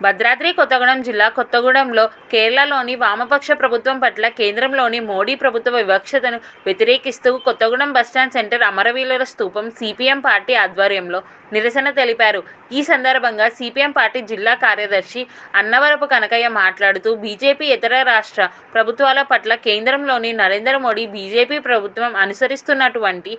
భద్రాద్రి కొత్తగూడెం జిల్లా కొత్తగూడెంలో కేరళలోని వామపక్ష ప్రభుత్వం పట్ల కేంద్రంలోని మోడీ ప్రభుత్వ వివక్షతను వ్యతిరేకిస్తూ కొత్తగూడెం బస్టాండ్ సెంటర్ అమరవీరుల స్థూపం సిపిఎం పార్టీ ఆధ్వర్యంలో నిరసన తెలిపారు. ఈ సందర్భంగా సిపిఎం పార్టీ జిల్లా కార్యదర్శి అన్నవరపు కనకయ్య మాట్లాడుతూ బీజేపీ ఇతర రాష్ట్ర ప్రభుత్వాల పట్ల కేంద్రంలోని నరేంద్ర మోడీ బీజేపీ ప్రభుత్వం అనుసరిస్తున్నటువంటి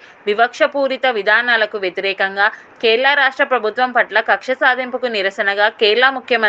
వివక్షపూరిత విధానాలకు వ్యతిరేకంగా కేరళ రాష్ట్ర ప్రభుత్వం పట్ల కక్ష సాధింపుకు నిరసనగా కేరళ ముఖ్యమంత్రి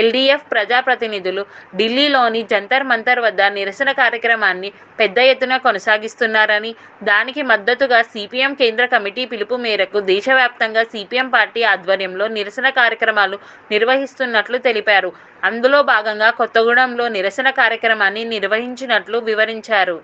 ఎల్డీఎఫ్ ప్రజాప్రతినిధులు ఢిల్లీలోని జంతర్ మంతర్ వద్ద నిరసన కార్యక్రమాన్ని పెద్ద ఎత్తున కొనసాగిస్తున్నారని దానికి మద్దతుగా సిపిఎం కేంద్ర కమిటీ పిలుపు మేరకు దేశవ్యాప్తంగా సిపిఎం పార్టీ ఆధ్వర్యంలో నిరసన కార్యక్రమాలు నిర్వహిస్తున్నట్లు తెలిపారు. అందులో భాగంగా కొత్తగూడెంలో నిరసన కార్యక్రమాన్ని నిర్వహించినట్లు వివరించారు.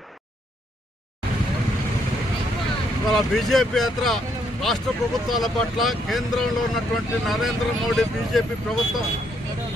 రాష్ట్ర ప్రభుత్వాల పట్ల కేంద్రంలో ఉన్నటువంటి నరేంద్ర మోడీ బీజేపీ ప్రభుత్వం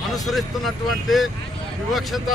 అనుసరిస్తున్నటువంటి వివక్షత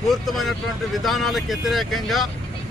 పూరితమైనటువంటి విధానాలకు వ్యతిరేకంగా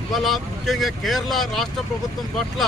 ఇవాళ ముఖ్యంగా కేరళ రాష్ట్ర ప్రభుత్వం పట్ల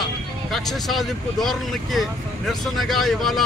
కక్ష సాధింపు ధోరణికి నిరసనగా ఇవాళ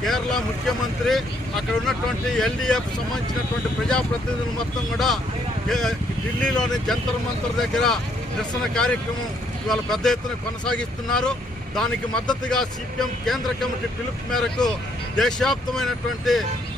కేరళ ముఖ్యమంత్రి అక్కడ ఉన్నటువంటి ఎల్డీఎఫ్ సంబంధించినటువంటి ప్రజాప్రతినిధులు మొత్తం కూడా ఢిల్లీలోని జంతర్ మంతర్ దగ్గర నిరసన కార్యక్రమం ఇవాళ పెద్ద ఎత్తున కొనసాగిస్తున్నారు. దానికి మద్దతుగా సిపిఎం కేంద్ర కమిటీ పిలుపు మేరకు దేశవ్యాప్తమైనటువంటి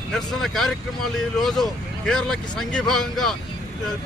నిరసన కార్యక్రమాలు ఈరోజు కేరళకి సంఘీభాగంగా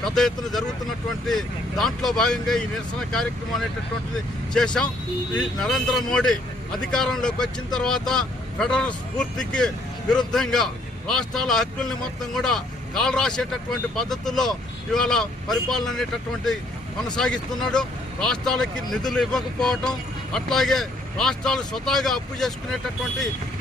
పెద్ద ఎత్తున జరుగుతున్నటువంటి దాంట్లో భాగంగా ఈ నిరసన కార్యక్రమం అనేటటువంటిది చేశాం. ఈ నరేంద్ర మోడీ అధికారంలోకి వచ్చిన తర్వాత ఫెడరల్ స్ఫూర్తికి విరుద్ధంగా రాష్ట్రాల హక్కుల్ని మొత్తం కూడా కాలు రాసేటటువంటి పద్ధతుల్లో ఇవాళ పరిపాలన అనేటటువంటి కొనసాగిస్తున్నాడు. రాష్ట్రాలకి నిధులు ఇవ్వకపోవటం అట్లాగే రాష్ట్రాలు స్వతహాగా అప్పు చేసుకునేటటువంటి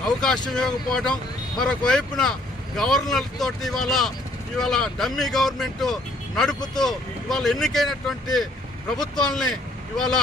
అవకాశం ఇవ్వకపోవడం మరొక వైపున గవర్నర్ తోటి ఇవాళ ఇవాళ డమ్మీ గవర్నమెంట్ నడుపుతూ ఇవాళ ఎన్నికైనటువంటి ప్రభుత్వాల్ని ఇవాళ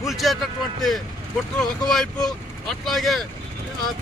కూల్చేటటువంటి కుట్ర ఒకవైపు అట్లాగే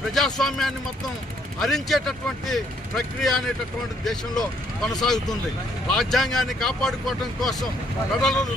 ప్రజాస్వామ్యాన్ని మొత్తం హరించేటటువంటి ప్రక్రియ అనేటటువంటి దేశంలో కొనసాగుతుంది. రాజ్యాంగాన్ని కాపాడుకోవటం కోసం ఫెడరల్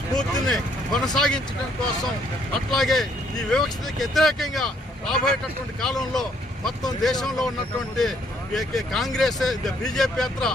స్ఫూర్తిని కొనసాగించడం కోసం అట్లాగే ఈ వివక్షతకి వ్యతిరేకంగా రాబోయేటటువంటి కాలంలో మొత్తం దేశంలో ఉన్నటువంటి కాంగ్రెస్ బీజేపీ ఇతర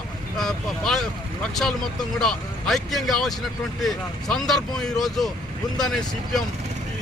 పక్షాలు మొత్తం కూడా ఐక్యం కావాల్సినటువంటి సందర్భం ఈరోజు ఉందని సిపిఎం ఈ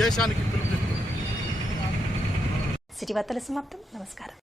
దేశానికి పిలుపునిస్తుంది సిటీ వార్తల సమాప్తం నమస్కారం